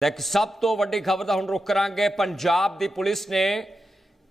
ਤਾਂ ਇੱਕ ਸਭ ਤੋਂ ਵੱਡੀ ਖਬਰ ਦਾ ਹੁਣ ਰੁਕ ਕਰਾਂਗੇ। ਪੰਜਾਬ ਦੀ ਪੁਲਿਸ ਨੇ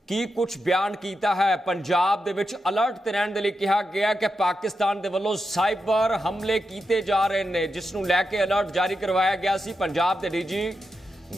ਕੀ ਕੁਝ ਬਿਆਨ ਕੀਤਾ ਹੈ? ਪੰਜਾਬ ਦੇ ਵਿੱਚ ਅਲਰਟ ਤੇ ਰਹਿਣ ਦੇ ਲਈ ਕਿਹਾ ਗਿਆ ਕਿ ਪਾਕਿਸਤਾਨ ਦੇ ਵੱਲੋਂ ਸਾਈਬਰ ਹਮਲੇ ਕੀਤੇ ਜਾ ਰਹੇ ਨੇ, ਜਿਸ ਨੂੰ ਲੈ ਕੇ ਅਲਰਟ ਜਾਰੀ ਕਰਵਾਇਆ ਗਿਆ ਸੀ। ਪੰਜਾਬ ਦੇ ਡੀਜੀ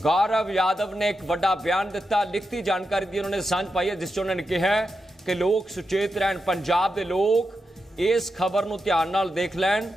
ਗੌਰਵ ਯਾਦਵ ਨੇ ਇੱਕ ਵੱਡਾ ਬਿਆਨ ਦਿੱਤਾ। ਲਿਖਤੀ ਜਾਣਕਾਰੀ ਦੀ ਉਹਨਾਂ ਨੇ ਸਾਂਝ ਪਾਈ ਹੈ, ਜਿਸ 'ਚ ਉਹਨਾਂ ਨੇ ਕਿਹਾ ਕਿ ਲੋਕ ਸੁਚੇਤ ਰਹਿਣ। ਪੰਜਾਬ ਦੇ ਲੋਕ ਇਸ ਖਬਰ ਨੂੰ ਧਿਆਨ ਨਾਲ ਦੇਖ ਲੈਣ,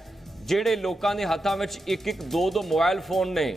ਜਿਹੜੇ ਲੋਕਾਂ ਦੇ ਹੱਥਾਂ ਵਿੱਚ ਇੱਕ ਇੱਕ ਦੋ ਦੋ ਮੋਬਾਈਲ ਫੋਨ ਨੇ।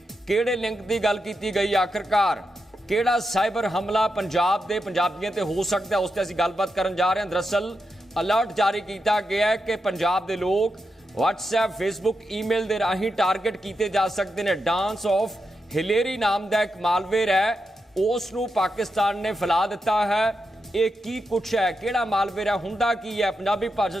ਕਿਹੜੇ ਲਿੰਕ ਦੀ ਗੱਲ ਕੀਤੀ ਗਈ ਆਖਰਕਾਰ? ਕਿਹੜਾ ਸਾਈਬਰ ਹਮਲਾ ਪੰਜਾਬ ਦੇ ਪੰਜਾਬੀਆਂ ਤੇ ਹੋ ਸਕਦਾ ਉਸ ਤੇ ਅਸੀਂ ਗੱਲਬਾਤ ਕਰਨ ਜਾ ਰਹੇ ਹਾਂ। ਦਰਅਸਲ, ਅਲਰਟ ਜਾਰੀ ਕੀਤਾ ਗਿਆ ਹੈ ਕਿ ਪੰਜਾਬ ਦੇ ਲੋਕ WhatsApp, Facebook ਈਮੇਲ ਦੇ ਰਾਹੀਂ ਟਾਰਗੇਟ ਕੀਤੇ ਜਾ ਸਕਦੇ ਨੇ। ਡਾਂਸ ਆਫ ਹਿਲੇਰੀ ਨਾਮ ਦਾ ਇੱਕ ਮਾਲਵੇਅਰ ਹੈ। ਉਸ ਨੂੰ ਪਾਕਿਸਤਾਨ ਨੇ ਫੈਲਾ ਦਿੱਤਾ ਹੈ। ਇਹ ਕੀ ਕੁਛ ਹੈ? ਕਿਹੜਾ ਮਾਲਵੇਅਰ ਹੈ? ਹੁੰਦਾ ਕੀ ਹੈ? ਪੰਜਾਬੀ ਭਾਸ਼ਾ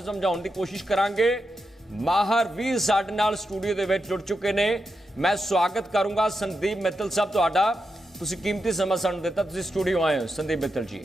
ਸਮਝਾਉਣ ਦੀ ਕੋਸ਼ਿਸ਼ ਕਰਾਂਗੇ। ਮਾਹਰ ਵੀ ਸਾਡੇ ਨਾਲ ਸਟੂਡੀਓ ਦੇ ਵਿੱਚ ਜੁੜ ਚੁੱਕੇ ਨੇ। ਮੈਂ ਸਵਾਗਤ ਕਰੂੰਗਾ ਸੰਦੀਪ ਮਿੱਤਲ ਸਾਹਿਬ ਤੁਹਾਡਾ। ਤੁਸੀਂ ਕੀਮਤੀ ਸਮਾਂ ਸਾਨੂੰ ਦਿੱਤਾ, ਤੁਸੀਂ ਸਟੂਡੀਓ ਆਏ ਹੋ। ਸੰਦੀਪ ਮਿੱਤਲ ਜੀ,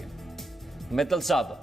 ਮਿੱਤਲ ਸਾਹਿਬ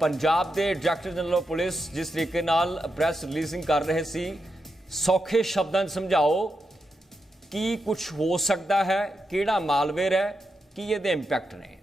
ਪੰਜਾਬ ਦੇ ਡਾਇਰੈਕਟਰ ਜਨਰਲ ਆਫ ਪੁਲਿਸ ਜਿਸ ਤਰੀਕੇ ਨਾਲ ਪ੍ਰੈਸ ਰਿਲੀਜ਼ਿੰਗ ਕਰ ਰਹੇ ਸੀ, ਸੌਖੇ ਸ਼ਬਦਾਂ 'ਚ ਸਮਝਾਓ, ਕੀ ਕੁਝ ਹੋ ਸਕਦਾ ਹੈ, ਕਿਹੜਾ ਮਾਲਵੇਅਰ ਹੈ, ਕੀ ਇਹਦੇ ਇੰਪੈਕਟ ਨੇ?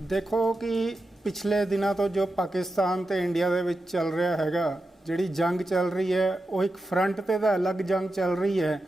ਦੇਖੋ ਕਿ ਪਿਛਲੇ ਦਿਨਾਂ ਤੋਂ ਜੋ ਪਾਕਿਸਤਾਨ ਤੇ ਇੰਡੀਆ ਦੇ ਵਿੱਚ ਚੱਲ ਰਿਹਾ ਹੈਗਾ ਜਿਹੜੀ ਜੰਗ ਚੱਲ ਰਹੀ ਹੈ ਉਹ ਇੱਕ ਫਰੰਟ ਤੇ ਤਾਂ ਅਲੱਗ ਜੰਗ ਚੱਲ ਰਹੀ ਹੈ।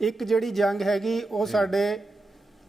ਇੱਕ ਜਿਹੜੀ ਜੰਗ ਹੈਗੀ ਉਹ ਸਾਡੇ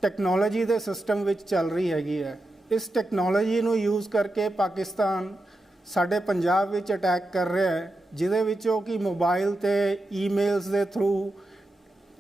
ਟੈਕਨੋਲੋਜੀ ਦੇ ਸਿਸਟਮ ਵਿੱਚ ਚੱਲ ਰਹੀ ਹੈਗੀ ਹੈ। ਇਸ ਟੈਕਨੋਲੋਜੀ ਨੂੰ ਯੂਜ਼ ਕਰਕੇ ਪਾਕਿਸਤਾਨ ਸਾਡੇ ਪੰਜਾਬ ਵਿੱਚ ਅਟੈਕ ਕਰ ਰਿਹਾ ਹੈ ਜਿਹਦੇ ਵਿੱਚ ਉਹ ਕਿ ਮੋਬਾਈਲ ਤੇ ਈਮੇਲਸ ਦੇ ਥਰੂ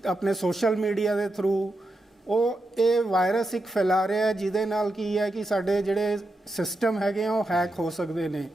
ਆਪਣੇ ਸੋਸ਼ਲ ਮੀਡੀਆ ਦੇ ਥਰੂ ਉਹ ਇਹ ਵਾਇਰਸ ਇੱਕ ਫੈਲਾ ਰਿਹਾ ਹੈ ਜਿਹਦੇ ਨਾਲ ਕੀ ਹੈ ਕਿ ਸਾਡੇ ਜਿਹੜੇ ਸਿਸਟਮ ਹੈਗੇ ਆ ਉਹ ਹੈਕ ਹੋ ਸਕਦੇ ਨੇ।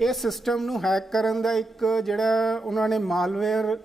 ਇਹ ਸਿਸਟਮ ਨੂੰ ਹੈਕ ਕਰਨ ਦਾ ਇੱਕ ਜਿਹੜਾ ਉਹਨਾਂ ਨੇ ਮਾਲਵੇਅਰ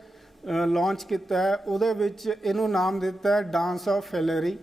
ਲਾਂਚ ਕੀਤਾ ਹੈ ਉਹਦੇ ਵਿੱਚ ਇਹਨੂੰ ਨਾਮ ਦਿੱਤਾ ਹੈ ਡਾਂਸ ਆਫ ਫੈਲਰੀ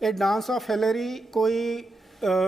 ਇਹ ਡਾਂਸ ਆਫ ਫੈਲਰੀ ਕੋਈ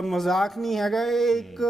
ਮਜ਼ਾਕ ਨਹੀਂ ਹੈਗਾ ਇਹ ਇੱਕ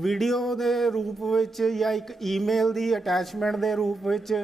ਵੀਡੀਓ ਦੇ ਰੂਪ ਵਿੱਚ ਜਾਂ ਇੱਕ ਈਮੇਲ ਦੀ ਅਟੈਚਮੈਂਟ ਦੇ ਰੂਪ ਵਿੱਚ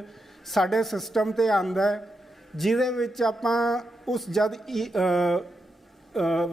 ਸਾਡੇ ਸਿਸਟਮ ਤੇ ਆਂਦਾ ਹੈ ਜਿਹਦੇ ਵਿੱਚ ਆਪਾਂ ਉਸ ਜਦ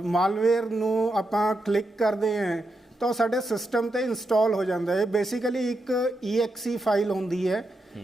ਮਾਲਵੇਅਰ ਨੂੰ ਆਪਾਂ ਕਲਿੱਕ ਕਰਦੇ ਹਾਂ ਤਾਂ ਉਹ ਸਾਡੇ ਸਿਸਟਮ ਤੇ ਇੰਸਟਾਲ ਹੋ ਜਾਂਦਾ ਹੈ। ਬੇਸਿਕਲੀ ਇੱਕ EXE ਫਾਈਲ ਹੁੰਦੀ ਹੈ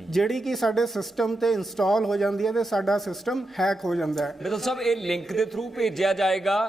ਜਿਹੜੀ ਕਿ ਸਾਡੇ ਸਿਸਟਮ ਤੇ ਇੰਸਟਾਲ ਹੋ ਜਾਂਦੀ ਹੈ ਤੇ ਸਾਡਾ ਸਿਸਟਮ ਹੈਕ ਹੋ ਜਾਂਦਾ ਹੈ। ਮਿੱਤਲ ਸਾਹਿਬ ਇਹ ਲਿੰਕ ਦੇ ਥਰੂ ਭੇਜਿਆ ਜਾਏਗਾ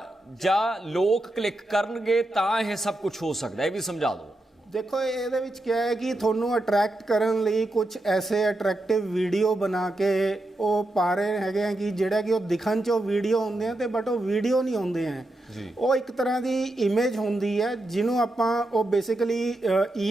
ਜਾਂ ਲੋਕ ਕਲਿੱਕ ਕਰਨਗੇ ਤਾਂ ਇਹ ਸਭ ਕੁਝ ਹੋ ਸਕਦਾ ਹੈ ਇਹ ਵੀ ਸਮਝਾ ਦਿਓ। ਦੇਖੋ ਇਹਦੇ ਵਿੱਚ ਕੀ ਹੈ ਕਿ ਤੁਹਾਨੂੰ ਅਟਰੈਕਟ ਕਰਨ ਲਈ ਕੁਝ ਐਸੇ ਅਟਰੈਕਟਿਵ ਵੀਡੀਓ ਬਣਾ ਕੇ ਉਹ ਪਾ ਰਹੇ ਹੈਗੇ ਆ ਕਿ ਜਿਹੜਾ ਕਿ ਉਹ ਦਿਖਣ ਚ ਉਹ ਵੀਡੀਓ ਹੁੰਦੇ ਆ ਤੇ ਬਟ ਉਹ ਵੀਡੀਓ ਨਹੀਂ ਹੁੰਦੇ ਆ। ਉਹ ਇੱਕ ਤਰ੍ਹਾਂ ਦੀ ਇਮੇਜ ਹੁੰਦੀ ਹੈ ਜਿਹਨੂੰ ਆਪਾਂ ਉਹ ਬੇਸਿਕਲੀ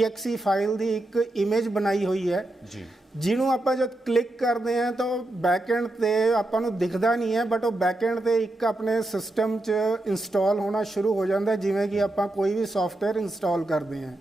EXE ਫਾਈਲ ਦੀ ਇੱਕ ਇਮੇਜ ਬਣਾਈ ਹੋਈ ਹੈ। ਜੀ। ਜਿਹਨੂੰ ਆਪਾਂ ਜਦ ਕਲਿੱਕ ਕਰਦੇ ਹਾਂ ਤਾਂ ਬੈਕਐਂਡ ਤੇ ਆਪਾਂ ਨੂੰ ਦਿਖਦਾ ਨਹੀਂ ਹੈ ਬਟ ਉਹ ਬੈਕਐਂਡ ਤੇ ਇੱਕ ਆਪਣੇ ਸਿਸਟਮ 'ਚ ਇੰਸਟਾਲ ਹੋਣਾ ਸ਼ੁਰੂ ਹੋ ਜਾਂਦਾ ਜਿਵੇਂ ਕਿ ਆਪਾਂ ਕੋਈ ਵੀ ਸੌਫਟਵੇਅਰ ਇੰਸਟਾਲ ਕਰਦੇ ਹਾਂ।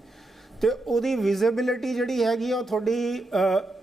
ਤੇ ਉਹਦੀ ਵਿਜ਼ਿਬਿਲਿਟੀ ਜਿਹੜੀ ਹੈਗੀ ਆ ਉਹ ਤੁਹਾਡੀ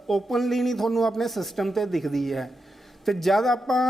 ਓਪਨਲੀ ਨਹੀਂ ਤੁਹਾਨੂੰ ਆਪਣੇ ਸਿਸਟਮ ਤੇ ਦਿਖਦੀ ਹੈ। ਤੇ ਜਦ ਆਪਾਂ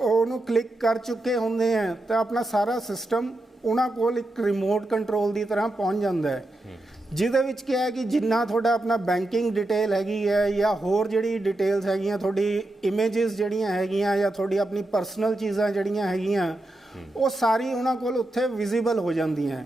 ਉਹਨੂੰ ਕਲਿੱਕ ਕਰ ਚੁੱਕੇ ਹੁੰਦੇ ਆ, ਤਾਂ ਆਪਣਾ ਸਾਰਾ ਸਿਸਟਮ ਉਹਨਾਂ ਕੋਲ ਇੱਕ ਰਿਮੋਟ ਕੰਟਰੋਲ ਦੀ ਤਰ੍ਹਾਂ ਪਹੁੰਚ ਜਾਂਦਾ ਹੈ। ਜਿਹਦੇ ਵਿੱਚ ਕੀ ਹੈ ਕਿ ਜਿੰਨਾ ਤੁਹਾਡਾ ਆਪਣਾ ਬੈਂਕਿੰਗ ਡਿਟੇਲ ਹੈਗੀ ਹੈ ਜਾਂ ਹੋਰ ਜਿਹੜੀ ਡਿਟੇਲਸ ਹੈਗੀਆਂ, ਤੁਹਾਡੀ ਇਮੇजेस ਜਿਹੜੀਆਂ ਹੈਗੀਆਂ ਜਾਂ ਤੁਹਾਡੀ ਆਪਣੀ ਪਰਸਨਲ ਚੀਜ਼ਾਂ ਜਿਹੜੀਆਂ ਹੈਗੀਆਂ, ਉਹ ਸਾਰੀ ਉਹਨਾਂ ਕੋਲ ਉੱਥੇ ਵਿਜ਼ੀਬਲ ਹੋ ਜਾਂਦੀਆਂ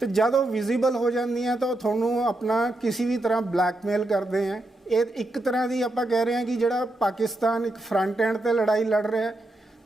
ਤੇ ਜਦ ਉਹ ਵਿਜ਼ੀਬਲ ਹੋ ਜਾਂਦੀਆਂ ਤਾਂ ਉਹ ਤੁਹਾਨੂੰ ਆਪਣਾ ਕਿਸੇ ਵੀ ਤਰ੍ਹਾਂ ਬਲੈਕਮੇਲ ਕਰਦੇ ਆ ਇਹ ਇੱਕ ਤਰ੍ਹਾਂ ਦੀ ਆਪਾਂ ਕਹਿ ਰਹੇ ਹਾਂ ਕਿ ਜਿਹੜਾ ਪਾਕਿਸਤਾਨ ਇੱਕ ਫਰੰਟ ਐਂਡ ਤੇ ਲੜਾਈ ਲੜ ਰਿਹਾ ਹੈ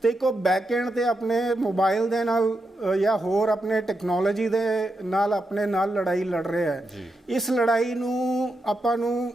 ਤੇ ਇੱਕ ਉਹ ਬੈਕ ਐਂਡ ਤੇ ਆਪਣੇ ਮੋਬਾਈਲ ਦੇ ਨਾਲ ਜਾਂ ਹੋਰ ਆਪਣੇ ਟੈਕਨੋਲੋਜੀ ਦੇ ਨਾਲ ਆਪਣੇ ਨਾਲ ਲੜਾਈ ਲੜ ਰਿਹਾ ਹੈ। ਇਸ ਲੜਾਈ ਨੂੰ ਆਪਾਂ ਨੂੰ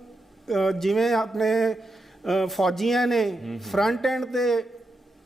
ਜਿਵੇਂ ਆਪਣੇ ਫੌਜੀਆਂ ਨੇ ਫਰੰਟ ਐਂਡ ਤੇ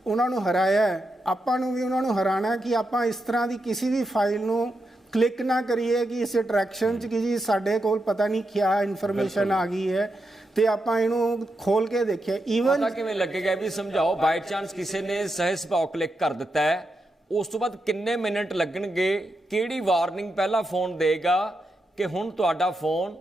ਉਹਨਾਂ ਨੂੰ ਹਰਾਇਆ ਆਪਾਂ ਨੂੰ ਵੀ ਉਹਨਾਂ ਨੂੰ ਹਰਾਣਾ ਕਿ ਆਪਾਂ ਇਸ ਤਰ੍ਹਾਂ ਦੀ ਕਿਸੇ ਵੀ ਫਾਈਲ ਨੂੰ ਕਲਿੱਕ ਨਾ ਕਰੀਏ ਕਿ ਇਸ ਅਟਰੈਕਸ਼ਨ ਚ ਕਿ ਜੀ ਸਾਡੇ ਕੋਲ ਪਤਾ ਨਹੀਂ ਕਿਆ ਇਨਫੋਰਮੇਸ਼ਨ ਆ ਗਈ ਹੈ ਤੇ ਆਪਾਂ ਇਹਨੂੰ ਖੋਲ ਕੇ ਦੇਖਿਆ ਈਵਨ ਪਤਾ ਕਿਵੇਂ ਲੱਗੇਗਾ ਇਹ ਵੀ ਸਮਝਾਓ ਬਾਈ ਚਾਂਸ ਕਿਸੇ ਨੇ ਸਹਿ ਸੁਭਾਅ ਕਲਿੱਕ ਕਰ ਦਿੱਤਾ ਹੈ। ਉਸ ਤੋਂ ਬਾਅਦ ਕਿੰਨੇ ਮਿੰਟ ਲੱਗਣਗੇ? ਕਿਹੜੀ ਵਾਰਨਿੰਗ ਪਹਿਲਾ ਫੋਨ ਦੇਗਾ ਕਿ ਹੁਣ ਤੁਹਾਡਾ ਫੋਨ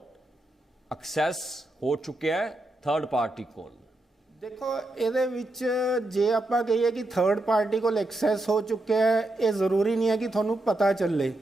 ਐਕਸੈਸ ਹੋ ਚੁੱਕਿਆ ਹੈ ਥਰਡ ਪਾਰਟੀ ਕੋਲ? ਦੇਖੋ ਇਹਦੇ ਵਿੱਚ ਜੇ ਆਪਾਂ ਕਹੀਏ ਕਿ ਥਰਡ ਪਾਰਟੀ ਕੋਲ ਐਕਸੈਸ ਹੋ ਚੁੱਕਿਆ ਹੈ ਇਹ ਜ਼ਰੂਰੀ ਨਹੀਂ ਹੈ ਕਿ ਤੁਹਾਨੂੰ ਪਤਾ ਚੱਲੇ।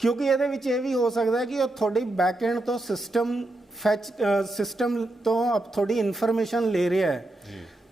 ਕਿਉਂਕਿ ਇਹਦੇ ਵਿੱਚ ਇਹ ਵੀ ਹੋ ਸਕਦਾ ਹੈ ਕਿ ਉਹ ਤੁਹਾਡੀ ਬੈਕਐਂਡ ਤੋਂ ਸਿਸਟਮ ਫੈਚ ਸਿਸਟਮ ਤੋਂ ਥੋੜੀ ਇਨਫੋਰਮੇਸ਼ਨ ਲੈ ਰਿਹਾ ਹੈ।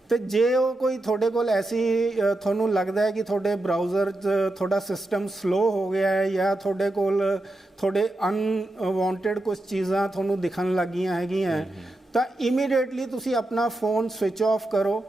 ਤੇ ਜੇ ਉਹ ਕੋਈ ਤੁਹਾਡੇ ਕੋਲ ਐਸੀ ਤੁਹਾਨੂੰ ਲੱਗਦਾ ਹੈ ਕਿ ਤੁਹਾਡੇ ਬ੍ਰਾਊਜ਼ਰ 'ਚ ਤੁਹਾਡਾ ਸਿਸਟਮ ਸਲੋ ਹੋ ਗਿਆ ਹੈ ਜਾਂ ਤੁਹਾਡੇ ਕੋਲ ਤੁਹਾਡੇ ਅਨਵਾਂਟਡ ਕੁਝ ਚੀਜ਼ਾਂ ਤੁਹਾਨੂੰ ਦਿਖਣ ਲੱਗੀਆਂ ਹੈਗੀਆਂ ਤਾਂ ਇਮੀਡੀਏਟਲੀ ਤੁਸੀਂ ਆਪਣਾ ਫੋਨ ਸਵਿਚ ਆਫ ਕਰੋ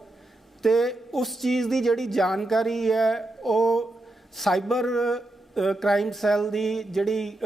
ਤੇ ਉਸ ਚੀਜ਼ ਦੀ ਜਿਹੜੀ ਜਾਣਕਾਰੀ ਹੈ, ਉਹ ਸਾਈਬਰ ਕ੍ਰਾਈਮ ਸੈੱਲ ਦੀ ਜਿਹੜੀ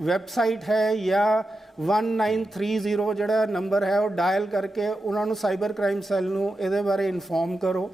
ਵੈਬਸਾਈਟ ਹੈ ਜਾਂ 1930 ਜਿਹੜਾ ਨੰਬਰ ਹੈ, ਉਹ ਡਾਇਲ ਕਰਕੇ ਉਹਨਾਂ ਨੂੰ ਸਾਈਬਰ ਕ੍ਰਾਈਮ ਸੈੱਲ ਨੂੰ ਇਹਦੇ ਬਾਰੇ ਇਨਫੋਰਮ ਕਰੋ।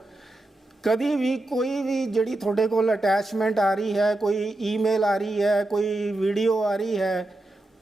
ਕਦੀ ਵੀ ਕੋਈ ਵੀ ਜਿਹੜੀ ਤੁਹਾਡੇ ਕੋਲ ਅਟੈਚਮੈਂਟ ਆ ਰਹੀ ਹੈ, ਕੋਈ ਈਮੇਲ ਆ ਰਹੀ ਹੈ, ਕੋਈ ਵੀਡੀਓ ਆ ਰਹੀ ਹੈ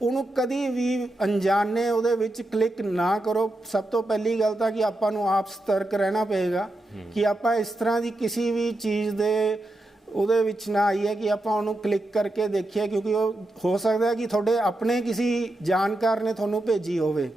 ਉਹਨੂੰ ਕਦੀ ਵੀ ਅਣਜਾਣੇ ਉਹਦੇ ਵਿੱਚ ਕਲਿੱਕ ਨਾ ਕਰੋ। ਸਭ ਤੋਂ ਪਹਿਲੀ ਗੱਲ ਤਾਂ ਕਿ ਆਪਾਂ ਨੂੰ ਆਪ ਸਤਰਕ ਰਹਿਣਾ ਪਏਗਾ ਕਿ ਆਪਾਂ ਇਸ ਤਰ੍ਹਾਂ ਦੀ ਕਿਸੇ ਵੀ ਚੀਜ਼ ਦੇ ਉਹਦੇ ਵਿੱਚ ਨਾ ਆਈ ਹੈ ਕਿ ਆਪਾਂ ਉਹਨੂੰ ਕਲਿੱਕ ਕਰਕੇ ਦੇਖੀਏ ਕਿਉਂਕਿ ਉਹ ਹੋ ਸਕਦਾ ਹੈ ਕਿ ਤੁਹਾਡੇ ਆਪਣੇ ਕਿਸੇ ਜਾਣਕਾਰ ਨੇ ਤੁਹਾਨੂੰ ਭੇਜੀ ਹੋਵੇ।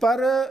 ਪਰ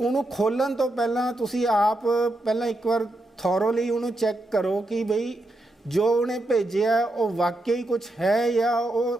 ਉਹਨੂੰ ਖੋਲਣ ਤੋਂ ਪਹਿਲਾਂ ਤੁਸੀਂ ਆਪ ਪਹਿਲਾਂ ਇੱਕ ਵਾਰ ਥੋਰੋਲੀ ਉਹਨੂੰ ਚੈੱਕ ਕਰੋ ਕਿ ਬਈ ਜੋ ਉਹਨੇ ਭੇਜਿਆ ਉਹ ਵਾਕਈ ਕੁਝ ਹੈ ਜਾਂ ਉਹ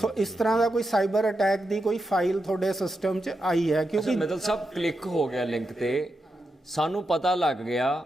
ਥੋ- ਇਸ ਤਰ੍ਹਾਂ ਦਾ ਕੋਈ ਸਾਈਬਰ ਅਟੈਕ ਦੀ ਕੋਈ ਫਾਈਲ ਤੁਹਾਡੇ ਸਿਸਟਮ 'ਚ ਆਈ ਹੈ? ਕਿਉਂਕਿ ਮਿੱਤਲ ਸਾਹਿਬ ਕਲਿੱਕ ਹੋ ਗਿਆ ਲਿੰਕ ਤੇ। ਸਾਨੂੰ ਪਤਾ ਲੱਗ ਗਿਆ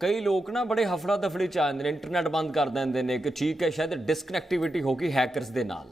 ਕਈ ਲੋਕ ਨਾ ਬੜੇ ਹਫੜਾ ਦਫੜੀ ਚ ਆ ਜਾਂਦੇ ਨੇ ਇੰਟਰਨੈਟ ਬੰਦ ਕਰ ਦਿੰਦੇ ਨੇ ਕਿ ਠੀਕ ਹੈ ਸ਼ਾਇਦ ਡਿਸਕਨੈਕਟੀਵਿਟੀ ਹੋ ਗਈ ਹੈਕਰਸ ਦੇ ਨਾਲ।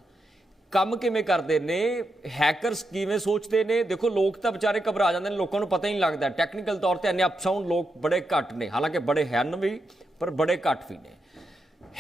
ਕੰਮ ਕਿਵੇਂ ਕਰਦੇ ਨੇ? ਹੈਕਰਸ ਕਿਵੇਂ ਸੋਚਦੇ ਨੇ? ਦੇਖੋ ਲੋਕ ਤਾਂ ਵਿਚਾਰੇ ਘਬਰਾ ਜਾਂਦੇ ਨੇ ਲੋਕਾਂ ਨੂੰ ਪਤਾ ਹੀ ਨਹੀਂ ਲੱਗਦਾ। ਟੈਕਨੀਕਲ ਤੌਰ ਤੇ ਇੰਨੇ ਅਪਸਾਊਂਡ ਲੋਕ ਬੜੇ ਘੱਟ ਨੇ। ਹਾਲਾਂਕਿ ਬੜੇ ਹਨ ਵੀ ਪਰ ਬੜੇ ਘੱਟ ਵੀ ਨੇ।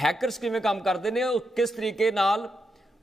ਹੈਕਰਸ ਕਿਵੇਂ ਕੰਮ ਕਰਦੇ ਨੇ? ਉਹ ਕਿਸ ਤਰੀਕੇ ਨਾਲ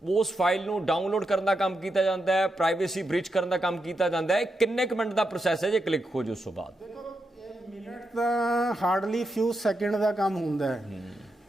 ਉਸ ਫਾਈਲ ਨੂੰ ਡਾਊਨਲੋਡ ਕਰਨ ਦਾ ਕੰਮ ਕੀਤਾ ਜਾਂਦਾ ਹੈ ਪ੍ਰਾਈਵੇਸੀ ਬ੍ਰੀਚ ਕਰਨ ਦਾ ਕੰਮ ਕੀਤਾ ਜਾਂਦਾ ਹੈ। ਕਿੰਨੇ ਕੁ ਮਿੰਟ ਦਾ ਪ੍ਰੋਸੈਸ ਹੈ ਜੇ ਕਲਿੱਕ ਹੋ ਜੇ ਉਸ ਤੋਂ ਬਾਅਦ? ਮਿੰਟ ਤਾਂ ਹਾਰਡਲੀ ਫਿਊ ਸੈਕਿੰਡ ਦਾ ਕੰਮ ਹੁੰਦਾ ਹੈ।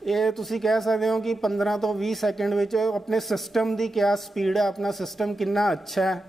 ਇਹ ਤੁਸੀਂ ਕਹਿ ਸਕਦੇ ਹੋ ਕਿ 15 ਤੋਂ 20 ਸੈਕਿੰਡ ਵਿੱਚ ਆਪਣੇ ਸਿਸਟਮ ਦੀ ਕਿਆ ਸਪੀਡ ਹੈ ਆਪਣਾ ਸਿਸਟਮ ਕਿੰਨਾ ਅੱਛਾ ਹੈ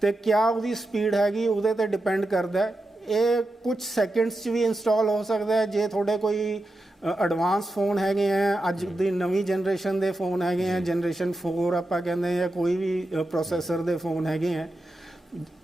ਤੇ ਕਿਆ ਉਹਦੀ ਸਪੀਡ ਹੈਗੀ ਉਹਦੇ ਤੇ ਡਿਪੈਂਡ ਕਰਦਾ ਹੈ। ਇਹ ਕੁਝ ਸੈਕਿੰਡਸ 'ਚ ਵੀ ਇੰਸਟਾਲ ਹੋ ਸਕਦਾ ਹੈ ਜੇ ਤੁਹਾਡੇ ਕੋਈ ਐਡਵਾਂਸ ਫੋਨ ਹੈਗੇ ਆ ਅੱਜ ਦੀ ਨਵੀਂ ਜਨਰੇਸ਼ਨ ਦੇ ਫੋਨ ਹੈਗੇ ਆ ਜਨਰੇਸ਼ਨ 4 ਆਪਾਂ ਕਹਿੰਦੇ ਆ ਜਾਂ ਕੋਈ ਵੀ ਪ੍ਰੋਸੈਸਰ ਦੇ ਫੋਨ ਹੈਗੇ ਆ।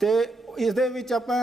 ਤੇ ਇਸ ਦੇ ਵਿੱਚ ਆਪਾਂ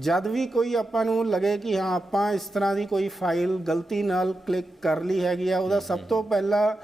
ਜਦ ਵੀ ਕੋਈ ਆਪਾਂ ਨੂੰ ਲੱਗੇ ਕਿ ਹਾਂ ਆਪਾਂ ਇਸ ਤਰ੍ਹਾਂ ਦੀ ਕੋਈ ਫਾਈਲ ਗਲਤੀ ਨਾਲ ਕਲਿੱਕ ਕਰ ਲਈ ਹੈਗੀ ਆ ਉਹਦਾ ਸਭ ਤੋਂ ਪਹਿਲਾਂ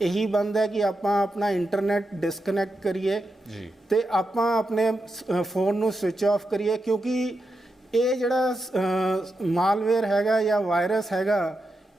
ਇਹੀ ਬੰਦ ਹੈ ਕਿ ਆਪਾਂ ਆਪਣਾ ਇੰਟਰਨੈਟ ਡਿਸਕਨੈਕਟ ਕਰੀਏ ਤੇ ਆਪਾਂ ਆਪਣੇ ਫੋਨ ਨੂੰ ਸਵਿਚ ਆਫ ਕਰੀਏ ਕਿਉਂਕਿ ਇਹ ਜਿਹੜਾ ਮਾਲਵੇਅਰ ਹੈਗਾ ਜਾਂ ਵਾਇਰਸ ਹੈਗਾ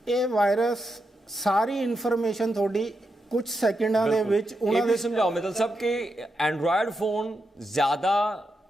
ਇਹ ਵਾਇਰਸ ਸਾਰੀ ਇਨਫੋਰਮੇਸ਼ਨ ਤੁਹਾਡੀ ਕੁਝ ਸੈਕਿੰਡਾਂ ਦੇ ਵਿੱਚ ਉਹਨਾਂ ਦੇ ਸਮਝਾਓ ਮਿੱਤਲ ਸਾਹਿਬ ਕਿ ਐਂਡਰੋਇਡ ਫੋਨ ਜ਼ਿਆਦਾ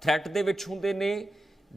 ਥ੍ਰੈਟ ਦੇ ਵਿੱਚ ਹੁੰਦੇ ਨੇ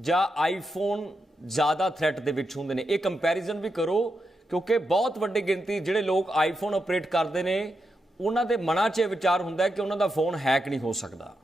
ਜਾਂ ਆਈਫੋਨ ਜ਼ਿਆਦਾ ਥ੍ਰੈਟ ਦੇ ਵਿੱਚ ਹੁੰਦੇ ਨੇ। ਇਹ ਕੰਪੈਰੀਜ਼ਨ ਵੀ ਕਰੋ ਕਿਉਂਕਿ ਬਹੁਤ ਵੱਡੀ ਗਿਣਤੀ ਜਿਹੜੇ ਲੋਕ ਆਈਫੋਨ ਆਪਰੇਟ ਕਰਦੇ ਨੇ ਉਹਨਾਂ ਦੇ ਮਨਾਂ 'ਚ ਇਹ ਵਿਚਾਰ ਹੁੰਦਾ ਕਿ ਉਹਨਾਂ ਦਾ ਫੋਨ ਹੈਕ ਨਹੀਂ ਹੋ ਸਕਦਾ।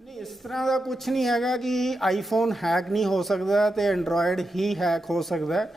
ਨਹੀਂ ਇਸ ਤਰ੍ਹਾਂ ਦਾ ਕੁਝ ਨਹੀਂ ਹੈਗਾ ਕਿ ਆਈਫੋਨ ਹੈਕ ਨਹੀਂ ਹੋ ਸਕਦਾ ਤੇ ਐਂਡਰੋਇਡ ਹੀ ਹੈਕ ਹੋ ਸਕਦਾ। ਹੈ।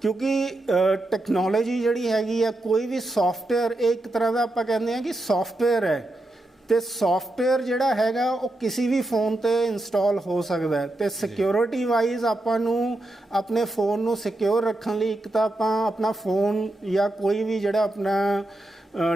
ਕਿਉਂਕਿ ਟੈਕਨੋਲੋਜੀ ਜਿਹੜੀ ਹੈਗੀ ਆ ਕੋਈ ਵੀ ਸੌਫਟਵੇਅਰ ਇਹ ਇੱਕ ਤਰ੍ਹਾਂ ਦਾ ਆਪਾਂ ਕਹਿੰਦੇ ਆ ਕਿ ਸੌਫਟਵੇਅਰ ਹੈ। ਤੇ ਸੌਫਟਵੇਅਰ ਜਿਹੜਾ ਹੈਗਾ ਉਹ ਕਿਸੇ ਵੀ ਫੋਨ ਤੇ ਇੰਸਟਾਲ ਹੋ ਸਕਦਾ ਹੈ। ਤੇ ਸਿਕਿਉਰਿਟੀ ਵਾਈਜ਼ ਆਪਾਂ ਨੂੰ ਆਪਣੇ ਫੋਨ ਨੂੰ ਸਿਕਿਉਰ ਰੱਖਣ ਲਈ ਇੱਕ ਤਾਂ ਆਪਾਂ ਆਪਣਾ ਫੋਨ ਜਾਂ ਕੋਈ ਵੀ ਜਿਹੜਾ ਆਪਣਾ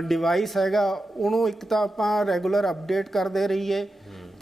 ਡਿਵਾਈਸ ਹੈਗਾ ਉਹਨੂੰ ਇੱਕ ਤਾਂ ਆਪਾਂ ਰੈਗੂਲਰ ਅਪਡੇਟ ਕਰਦੇ ਰਹੀਏ।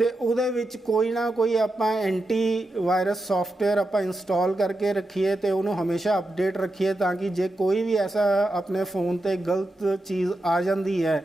ਤੇ ਉਹਦੇ ਵਿੱਚ ਕੋਈ ਨਾ ਕੋਈ ਆਪਾਂ ਐਂਟੀ ਵਾਇਰਸ ਸੌਫਟਵੇਅਰ ਆਪਾਂ ਇੰਸਟਾਲ ਕਰਕੇ ਰੱਖੀਏ ਤੇ ਉਹਨੂੰ ਹਮੇਸ਼ਾ ਅਪਡੇਟ ਰੱਖੀਏ ਤਾਂ ਕਿ ਜੇ ਕੋਈ ਵੀ ਐਸਾ ਆਪਣੇ ਫੋਨ ਤੇ ਗਲਤ ਚੀਜ਼ ਆ ਜਾਂਦੀ ਹੈ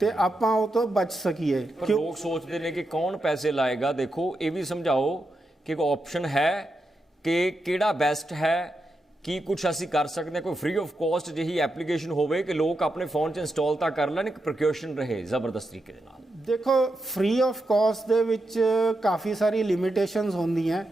ਤੇ ਆਪਾਂ ਉਹ ਤੋਂ ਬਚ ਸਕੀਏ। ਪਰ ਲੋਕ ਸੋਚਦੇ ਨੇ ਕਿ ਕੌਣ ਪੈਸੇ ਲਾਏਗਾ? ਦੇਖੋ ਇਹ ਵੀ ਸਮਝਾਓ ਕਿ ਇੱਕ ਆਪਸ਼ਨ ਹੈ ਕਿ ਕਿਹੜਾ ਬੈਸਟ ਹੈ ਕੀ ਕੁਝ ਅਸੀਂ ਕਰ ਸਕਦੇ ਹਾਂ? ਕੋਈ ਫ੍ਰੀ ਆਫ ਕਾਸਟ ਜਿਹੀ ਐਪਲੀਕੇਸ਼ਨ ਹੋਵੇ ਕਿ ਲੋਕ ਆਪਣੇ ਫੋਨ 'ਚ ਇੰਸਟਾਲ ਤਾਂ ਕਰ ਲੈਣ ਇੱਕ ਪ੍ਰੀਕਾਸ਼ਨ ਰਹੇ ਜ਼ਬਰਦਸਤ ਤਰੀਕੇ ਦੇ ਨਾਲ। ਦੇਖੋ ਫ੍ਰੀ ਆਫ ਕਾਸਟ ਦੇ ਵਿੱਚ ਕਾਫੀ ਸਾਰੀ ਲਿਮਿਟੇਸ਼ਨਸ ਹੁੰਦੀਆਂ।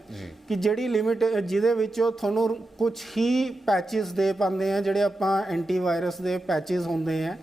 ਕਿ ਜਿਹੜੀ ਲਿਮਿਟ ਜਿਹਦੇ ਵਿੱਚ ਉਹ ਤੁਹਾਨੂੰ ਕੁਝ ਹੀ ਪੈਚਸ ਦੇ ਪਾਉਂਦੇ ਆ ਜਿਹੜੇ ਆਪਾਂ ਐਂਟੀਵਾਇਰਸ ਦੇ ਪੈਚਸ ਹੁੰਦੇ ਆ।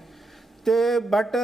ਤੇ ਬਟ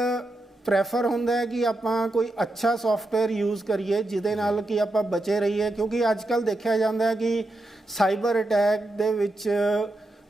ਪ੍ਰੈਫਰ ਹੁੰਦਾ ਹੈ ਕਿ ਆਪਾਂ ਕੋਈ ਅੱਛਾ ਸੌਫਟਵੇਅਰ ਯੂਜ਼ ਕਰੀਏ, ਜਿਹਦੇ ਨਾਲ ਕਿ ਆਪਾਂ ਬਚੇ ਰਹੀਏ, ਕਿਉਂਕਿ ਅੱਜ ਕੱਲ ਦੇਖਿਆ ਜਾਂਦਾ ਹੈ ਕਿ ਸਾਈਬਰ ਅਟੈਕ ਦੇ ਵਿੱਚ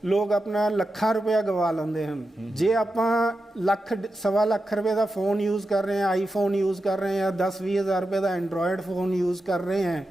ਲੋਕ ਆਪਣਾ ਲੱਖਾਂ ਰੁਪਇਆ ਗਵਾ ਲੈਂਦੇ ਹਨ। ਜੇ ਆਪਾਂ ਲੱਖ ਸਵਾ ਲੱਖ ਰੁਪਏ ਦਾ ਫੋਨ ਯੂਜ਼ ਕਰ ਰਹੇ ਹਾਂ ਆਈਫੋਨ ਯੂਜ਼ ਕਰ ਰਹੇ ਹਾਂ 10 20000 ਰੁਪਏ ਦਾ ਐਂਡਰੋਇਡ ਫੋਨ ਯੂਜ਼ ਕਰ ਰਹੇ ਹਾਂ,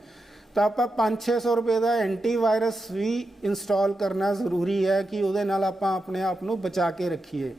ਤਾਂ ਆਪਾਂ 5-600 ਰੁਪਏ ਦਾ ਐਂਟੀਵਾਇਰਸ ਵੀ ਇੰਸਟਾਲ ਕਰਨਾ ਜ਼ਰੂਰੀ ਹੈ ਕਿ ਉਹਦੇ ਨਾਲ ਆਪਾਂ ਆਪਣੇ ਆਪ ਨੂੰ ਬਚਾ ਕੇ ਰੱਖੀਏ।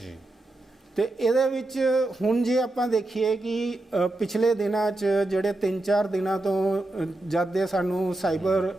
ਜੀ। ਤੇ ਇਹਦੇ ਵਿੱਚ ਹੁਣ ਜੇ ਆਪਾਂ ਦੇਖੀਏ ਕਿ ਪਿਛਲੇ ਦਿਨਾਂ 'ਚ ਜਿਹੜੇ 3-4 ਦਿਨਾਂ ਤੋਂ ਜਦ ਦੇ ਸਾਨੂੰ ਸਾਈਬਰ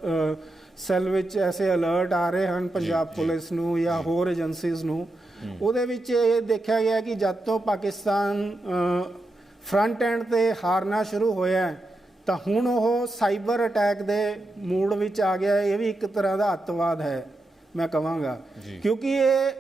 ਸੈੱਲ ਵਿੱਚ ਐਸੇ ਅਲਰਟ ਆ ਰਹੇ ਹਨ ਪੰਜਾਬ ਪੁਲਿਸ ਨੂੰ ਜਾਂ ਹੋਰ ਏਜੰਸੀਜ਼ ਨੂੰ ਉਹਦੇ ਵਿੱਚ ਇਹ ਦੇਖਿਆ ਗਿਆ ਕਿ ਜਦ ਤੋਂ ਪਾਕਿਸਤਾਨ ਫਰੰਟ ਐਂਡ ਤੇ ਹਾਰਨਾ ਸ਼ੁਰੂ ਹੋਇਆ ਤਾਂ ਹੁਣ ਉਹ ਸਾਈਬਰ ਅਟੈਕ ਦੇ ਮੂਡ ਵਿੱਚ ਆ ਗਿਆ। ਇਹ ਵੀ ਇੱਕ ਤਰ੍ਹਾਂ ਦਾ ਅੱਤਵਾਦ ਹੈ ਮੈਂ ਕਹਾਂਗਾ ਕਿਉਂਕਿ ਇਹ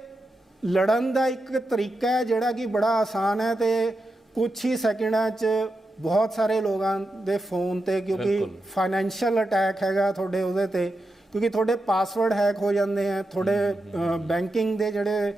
ਲੜਨ ਦਾ ਇੱਕ ਤਰੀਕਾ ਹੈ ਜਿਹੜਾ ਕਿ ਬੜਾ ਆਸਾਨ ਹੈ ਤੇ ਕੁਝ ਹੀ ਸੈਕਿੰਡਾਂ 'ਚ ਬਹੁਤ ਸਾਰੇ ਲੋਕਾਂ ਦੇ ਫੋਨ ਤੇ ਕਿਉਂਕਿ। ਫਾਈਨੈਂਸ਼ੀਅਲ ਅਟੈਕ ਹੈਗਾ ਤੁਹਾਡੇ ਉਹਦੇ ਤੇ ਕਿਉਂਕਿ ਤੁਹਾਡੇ ਪਾਸਵਰਡ ਹੈਕ ਹੋ ਜਾਂਦੇ ਆ ਤੁਹਾਡੇ ਬੈਂਕਿੰਗ ਦੇ ਜਿਹੜੇ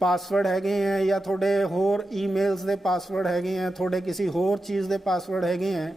ਪਾਸਵਰਡ ਹੈਗੇ ਆ ਜਾਂ ਤੁਹਾਡੇ ਹੋਰ ਈਮੇਲਸ ਦੇ ਪਾਸਵਰਡ ਹੈਗੇ ਆ ਤੁਹਾਡੇ ਕਿਸੇ ਹੋਰ ਚੀਜ਼ ਦੇ ਪਾਸਵਰਡ ਹੈਗੇ ਆ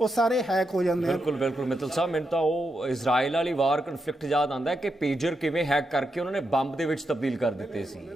ਉਹ ਸਾਰੇ ਹੈਕ ਹੋ ਜਾਂਦੇ ਆ। ਬਿਲਕੁਲ ਬਿਲਕੁਲ। ਮਿੱਤਲ ਸਾਹਿਬ ਮੈਨੂੰ ਤਾਂ ਉਹ ਇਜ਼ਰਾਈਲ ਵਾਲੀ ਵਾਰ ਕਨਫਲਿਕਟ ਯਾਦ ਆਉਂਦਾ ਕਿ ਪੇਜਰ ਕਿਵੇਂ ਹੈਕ ਕਰਕੇ ਉਹਨਾਂ ਨੇ ਬੰਬ ਦੇ ਵਿੱਚ ਤਬਦੀਲ ਕਰ ਦਿੱਤੇ ਸੀ।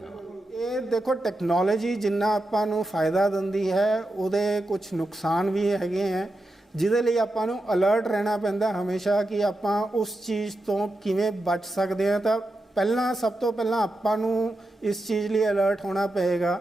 ਇਹ ਦੇਖੋ ਟੈਕਨੋਲੋਜੀ ਜਿੰਨਾ ਆਪਾਂ ਨੂੰ ਫਾਇਦਾ ਦਿੰਦੀ ਹੈ ਉਹਦੇ ਕੁਝ ਨੁਕਸਾਨ ਵੀ ਹੈਗੇ ਆ। ਜਿਹਦੇ ਲਈ ਆਪਾਂ ਨੂੰ ਅਲਰਟ ਰਹਿਣਾ ਪੈਂਦਾ ਹਮੇਸ਼ਾ ਕਿ ਆਪਾਂ ਉਸ ਚੀਜ਼ ਤੋਂ ਕਿਵੇਂ ਬਚ ਸਕਦੇ ਆ ਤਾਂ ਪਹਿਲਾਂ ਸਭ ਤੋਂ ਪਹਿਲਾਂ ਆਪਾਂ ਨੂੰ ਇਸ ਚੀਜ਼ ਲਈ ਅਲਰਟ ਹੋਣਾ ਪਏਗਾ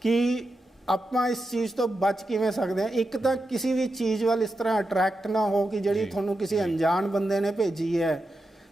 ਕਿ ਆਪਾਂ ਇਸ ਚੀਜ਼ ਤੋਂ ਬਚ ਕਿਵੇਂ ਸਕਦੇ ਆ ਇੱਕ ਤਾਂ ਕਿਸੇ ਵੀ ਚੀਜ਼ ਵੱਲ ਇਸ ਤਰ੍ਹਾਂ ਅਟਰੈਕਟ ਨਾ ਹੋ ਕਿ ਜਿਹੜੀ ਤੁਹਾਨੂੰ ਕਿਸੇ ਅਣਜਾਣ ਬੰਦੇ ਨੇ ਭੇਜੀ ਹੈ।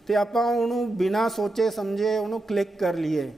ਤੇ ਆਪਾਂ ਉਹਨੂੰ ਬਿਨਾਂ ਸੋਚੇ ਸਮਝੇ ਉਹਨੂੰ ਕਲਿੱਕ ਕਰ ਲਈਏ।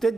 ਤੇ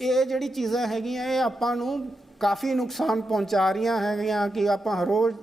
ਇਹ ਜਿਹੜੀ ਚੀਜ਼ਾਂ ਹੈਗੀਆਂ ਇਹ ਆਪਾਂ ਨੂੰ ਕਾਫੀ ਨੁਕਸਾਨ ਪਹੁੰਚਾ ਰਹੀਆਂ ਹੈਗੀਆਂ ਕਿ ਆਪਾਂ ਹਰ ਰੋਜ਼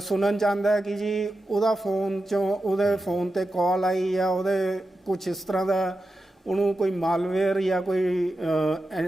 ਸੁਣਨ ਜਾਂਦਾ ਹੈ ਕਿ ਜੀ ਉਹਦਾ ਫੋਨ ਚੋਂ ਉਹਦੇ ਫੋਨ ਤੇ ਕਾਲ ਆਈ ਜਾਂ ਉਹਦੇ ਕੁਝ ਇਸ ਤਰ੍ਹਾਂ ਦਾ ਉਹਨੂੰ ਕੋਈ ਮਾਲਵੇਅਰ ਜਾਂ ਕੋਈ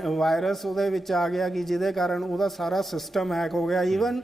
ਵਾਇਰਸ ਉਹਦੇ ਵਿੱਚ ਆ ਗਿਆ ਕਿ ਜਿਹਦੇ ਕਾਰਨ ਉਹਦਾ ਸਾਰਾ ਸਿਸਟਮ ਹੈਕ ਹੋ ਗਿਆ। ਈਵਨ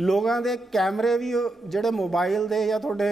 ਲੋਕਾਂ ਦੇ ਕੈਮਰੇ ਵੀ ਜਿਹੜੇ ਮੋਬਾਈਲ ਦੇ ਜਾਂ ਤੁਹਾਡੇ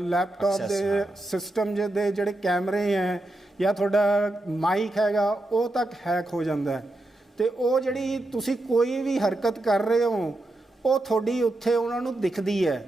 ਲੈਪਟਾਪ ਦੇ। ਸਿਸਟਮ ਦੇ ਜਿਹੜੇ ਕੈਮਰੇ ਹੈ ਜਾਂ ਤੁਹਾਡਾ ਮਾਈਕ ਹੈਗਾ ਉਹ ਤੱਕ ਹੈਕ ਹੋ ਜਾਂਦਾ ਹੈ। ਤੇ ਉਹ ਜਿਹੜੀ ਤੁਸੀਂ ਕੋਈ ਵੀ ਹਰਕਤ ਕਰ ਰਹੇ ਹੋ ਉਹ ਤੁਹਾਡੀ ਉੱਥੇ ਉਹਨਾਂ ਨੂੰ ਦਿਖਦੀ ਹੈ।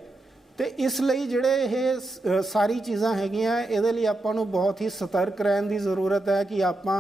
ਤੇ ਇਸ ਲਈ ਜਿਹੜੇ ਇਹ ਸਾਰੀ ਚੀਜ਼ਾਂ ਹੈਗੀਆਂ ਇਹਦੇ ਲਈ ਆਪਾਂ ਨੂੰ ਬਹੁਤ ਹੀ ਸਤਰਕ ਰਹਿਣ ਦੀ ਜ਼ਰੂਰਤ ਹੈ ਕਿ ਆਪਾਂ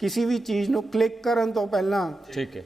ਕਿਸੇ ਵੀ ਚੀਜ਼ ਨੂੰ ਕਲਿੱਕ ਕਰਨ ਤੋਂ ਪਹਿਲਾਂ ਠੀਕ ਹੈ।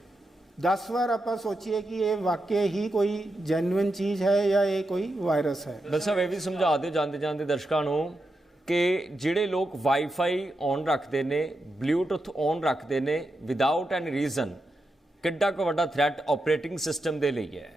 10 ਵਾਰ ਆਪਾਂ ਸੋਚੀਏ ਕਿ ਇਹ ਵਾਕਿਆ ਹੀ ਕੋਈ ਜੈਨੂਇਨ ਚੀਜ਼ ਹੈ ਜਾਂ ਇਹ ਕੋਈ ਵਾਇਰਸ ਹੈ। ਸਾਹਿਬ ਇਹ ਵੀ ਸਮਝਾ ਦਿਓ ਜਾਂਦੇ ਜਾਂਦੇ ਦਰਸ਼ਕਾਂ ਨੂੰ ਕਿ ਜਿਹੜੇ ਲੋਕ ਵਾਈਫਾਈ ਔਨ ਰੱਖਦੇ ਨੇ ਬਲੂਟੁੱਥ ਔਨ ਰੱਖਦੇ ਨੇ ਵਿਦਆਊਟ ਐਨੀ ਰੀਜ਼ਨ ਕਿੱਡਾ ਕੁ ਵੱਡਾ ਥ੍ਰੈਟ ਆਪਰੇਟਿੰਗ ਸਿਸਟਮ ਦੇ ਲਈ ਹੈ।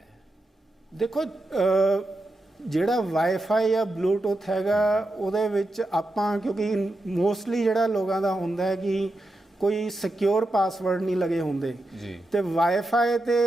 ਦੇਖੋ ਜਿਹੜਾ ਵਾਈਫਾਈ ਜਾਂ ਬਲੂਟੁੱਥ ਹੈਗਾ ਉਹਦੇ ਵਿੱਚ ਆਪਾਂ ਕਿਉਂਕਿ ਮੋਸਟਲੀ ਜਿਹੜਾ ਲੋਕਾਂ ਦਾ ਹੁੰਦਾ ਹੈ ਕਿ ਕੋਈ ਸਿਕਿਉਰ ਪਾਸਵਰਡ ਨਹੀਂ ਲਗੇ ਹੁੰਦੇ। ਤੇ ਵਾਈਫਾਈ ਤੇ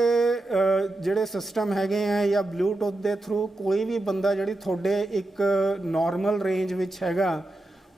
ਜਿਹੜੇ ਸਿਸਟਮ ਹੈਗੇ ਆ ਜਾਂ ਬਲੂਟੁੱਥ ਦੇ ਥਰੂ ਕੋਈ ਵੀ ਬੰਦਾ ਜਿਹੜੀ ਤੁਹਾਡੇ ਇੱਕ ਨਾਰਮਲ ਰੇਂਜ ਵਿੱਚ ਹੈਗਾ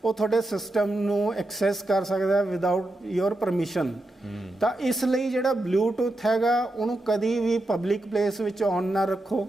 ਉਹ ਤੁਹਾਡੇ ਸਿਸਟਮ ਨੂੰ ਐਕਸੈਸ ਕਰ ਸਕਦਾ ਹੈ ਵਿਦਆਊਟ ਯੋਰ ਪਰਮਿਸ਼ਨ ਤਾਂ ਇਸ ਲਈ ਜਿਹੜਾ ਬਲੂਟੁੱਥ ਹੈਗਾ ਉਹਨੂੰ ਕਦੀ ਵੀ ਪਬਲਿਕ ਪਲੇਸ ਵਿੱਚ ਔਨ ਨਾ ਰੱਖੋ।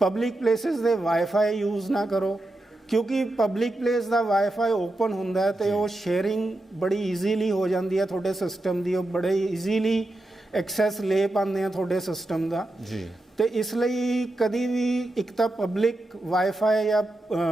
ਪਬਲਿਕ ਪਲੇਸਿਸ ਦੇ ਵਾਈਫਾਈ ਯੂਜ਼ ਨਾ ਕਰੋ ਕਿਉਂਕਿ ਪਬਲਿਕ ਪਲੇਸ ਦਾ ਵਾਈਫਾਈ ਓਪਨ ਹੁੰਦਾ ਹੈ ਤੇ ਉਹ ਸ਼ੇਅਰਿੰਗ ਬੜੀ ਈਜ਼ੀਲੀ ਹੋ ਜਾਂਦੀ ਹੈ ਤੁਹਾਡੇ ਸਿਸਟਮ ਦੀ ਉਹ ਬੜੇ ਈਜ਼ੀਲੀ ਐਕਸੈਸ ਲੈ ਪਾਉਂਦੇ ਆ ਤੁਹਾਡੇ ਸਿਸਟਮ ਦਾ। ਜੀ। ਤੇ ਇਸ ਲਈ ਕਦੀ ਵੀ ਇੱਕ ਤਾਂ ਪਬਲਿਕ ਵਾਈਫਾਈ ਜਾਂ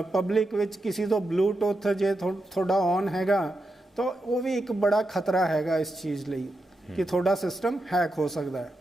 ਪਬਲਿਕ ਵਿੱਚ ਕਿਸੇ ਤੋਂ ਬਲੂਟੁੱਥ ਜੇ ਤੁਹਾ- ਤੁਹਾਡਾ ਔਨ ਹੈਗਾ ਤਾਂ ਉਹ ਵੀ ਇੱਕ ਬੜਾ ਖਤਰਾ ਹੈਗਾ ਇਸ ਚੀਜ਼ ਲਈ ਕਿ ਤੁਹਾਡਾ ਸਿਸਟਮ ਹੈਕ ਹੋ ਸਕਦਾ ਹੈ।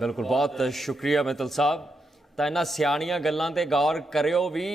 ਬਿਲਕੁਲ ਬਹੁਤ ਸ਼ੁਕਰੀਆ ਮਿੱਤਲ ਸਾਹਿਬ। ਤਾਂ ਇਹਨਾਂ ਸਿਆਣੀਆਂ ਗੱਲਾਂ ਤੇ ਗੌਰ ਕਰਿਓ ਵੀ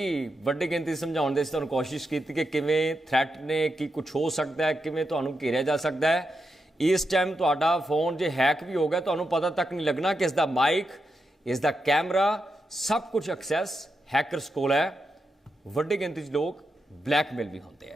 ਵੱਡੀ ਗਿਣਤੀ ਸਮਝਾਉਣ ਦੇ ਅਸੀਂ ਤੁਹਾਨੂੰ ਕੋਸ਼ਿਸ਼ ਕੀਤੀ ਕਿ ਕਿਵੇਂ ਥ੍ਰੈਟ ਨੇ ਕੀ ਕੁਝ ਹੋ ਸਕਦਾ ਹੈ, ਕਿਵੇਂ ਤੁਹਾਨੂੰ ਘੇਰਿਆ ਜਾ ਸਕਦਾ ਹੈ। ਇਸ ਟਾਈਮ ਤੁਹਾਡਾ ਫੋਨ ਜੇ ਹੈਕ ਵੀ ਹੋ ਗਿਆ, ਤੁਹਾਨੂੰ ਪਤਾ ਤੱਕ ਨਹੀਂ ਲੱਗਣਾ ਕਿ ਇਸ ਦਾ ਮਾਈਕ ਇਸ ਦਾ ਕੈਮਰਾ ਸਭ ਕੁਝ ਐਕਸੈਸ ਹੈਕਰਸ ਕੋਲ ਹੈ। ਵੱਡੀ ਗਿਣਤੀ 'ਚ ਲੋਕ ਬਲੈਕਮੇਲ ਵੀ ਹੁੰਦੇ ਆ।